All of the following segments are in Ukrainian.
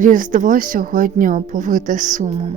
Різдво сьогодні оповите сумом,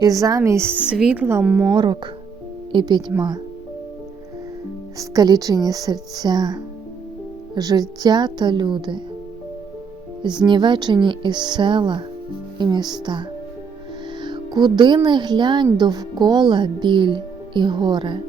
і замість світла морок і пітьма, скалічені серця, життя та люди, знівечені і села, і міста, куди не глянь довкола біль і горе,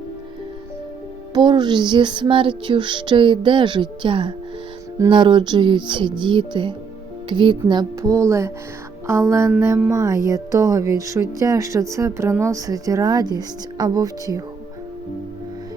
поруч зі смертю ще йде життя, народжуються діти квітне поле, але немає того відчуття, що це приносить радість або втіху,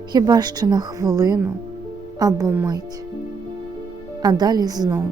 хіба що на хвилину або мить, а далі знову.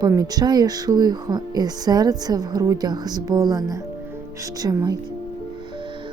Помічаєш лихо, і серце в грудях зболене щемить.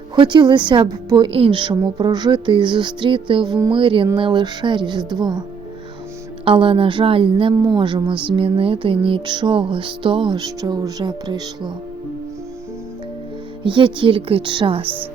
Хотілося б по-іншому прожити і зустріти в мирі не лише Різдво але, на жаль, не можемо змінити нічого з того, що вже прийшло. Є тільки час,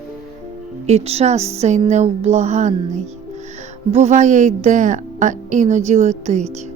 і час цей невблаганний, буває йде, а іноді летить.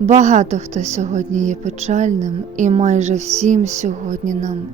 Багато хто сьогодні є печальним, і майже всім сьогодні нам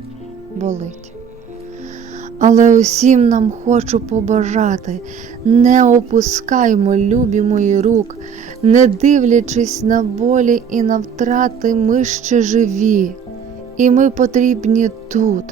болить. Але усім нам хочу побажати, не опускаймо любі мої рук, не дивлячись на болі і на втрати, ми ще живі, і ми потрібні тут,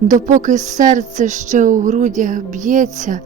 допоки серце ще у грудях б'ється,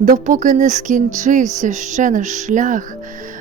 допоки не скінчився ще наш шлях,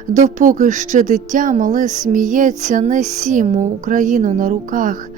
допоки ще дитя мале сміється, несімо Україну на руках,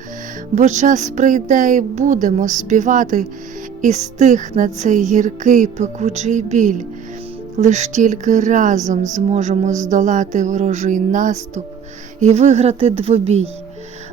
бо час прийде і будемо співати і стихне цей гіркий пекучий біль, лиш тільки разом зможемо здолати ворожий наступ і виграти двобій.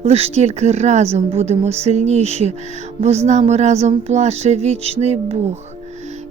Лиш тільки разом будемо сильніші, бо з нами разом плаче вічний Бог.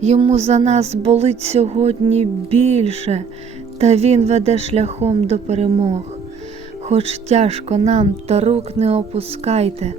Йому за нас болить сьогодні більше, та Він веде шляхом до перемог. Хоч тяжко нам, та рук не опускайте.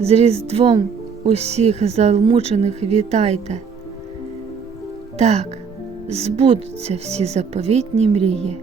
З Різдвом усіх замучених вітайте. Так, збудуться всі заповітні мрії.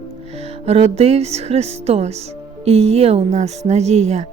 Родився Христос, і є у нас надія,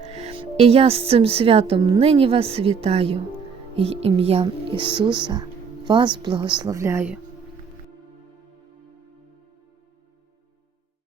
і я з цим святом нині вас вітаю, і ім'ям Ісуса вас благословляю.